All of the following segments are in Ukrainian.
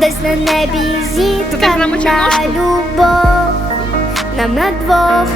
Десь на небі так нам любов, нам на двох.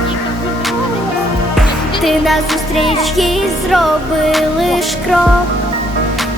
Ти назустріч їй зроби лиш крок,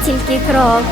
тільки крок.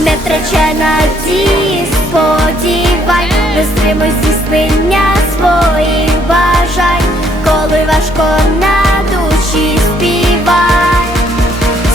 Не втрачай надії, сподівай, не стримуй здійснення своїх бажань, коли важко на душі співай,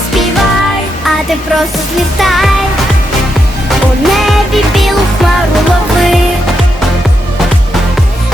співай, а ти просто злітай, хмару лови,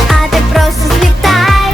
а ти просто злітай,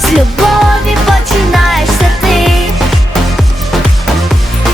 з любові починаєшся ти,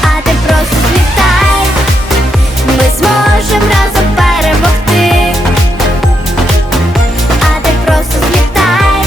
а ти просто злітай. Ми зможем разом перемогти, а ти просто злітай,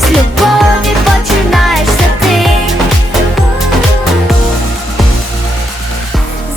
з любові починаєшся ти.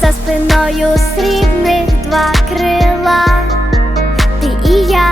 За спиною срібних два крила, ти і я,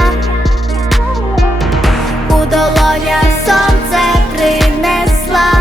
у долонях сонце принесла.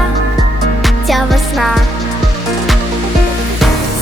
Ця весна.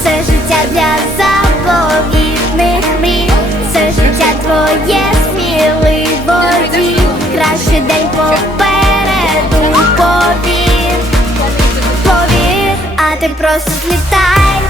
Це життя для заповітних мрій, це життя твоє сміливоді, кращий день попереду, повір, повір, а ти просто злітай,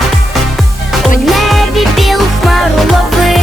у небі білу хмару лови,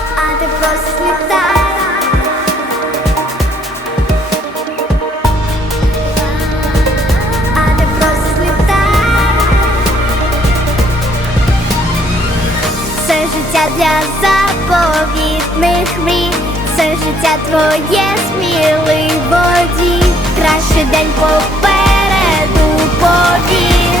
життя для заповітних мрій, це життя твоє сміливоді, кращий день попереду, повір,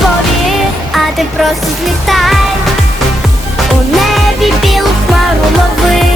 повір, а ти просто злітай, у небі білу хмару лови,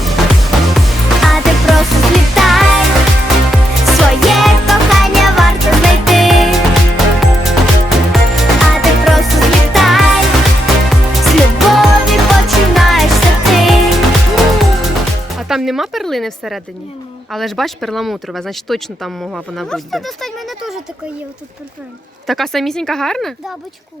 там нема перлини всередині? Але ж бач, перламутрова, значить точно там могла вона бути. би. достати, в мене теж така є, тут перфект. Така самісінька гарна? Да, бочку.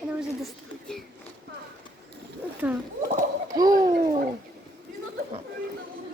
Вона вже достати. Так.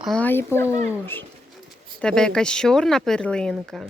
Ай боже. В тебе якась чорна перлинка.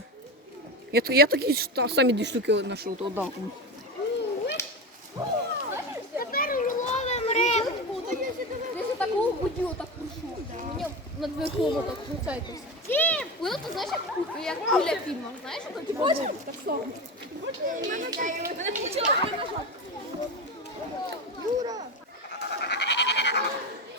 Я, я такі ж та- самі дві штуки знайшов, то дав. Будю так крушу. Мені на двох так кручайтесь. Воно то знаєш, як, як куля фільму, знаєш, ти так само. Мене включила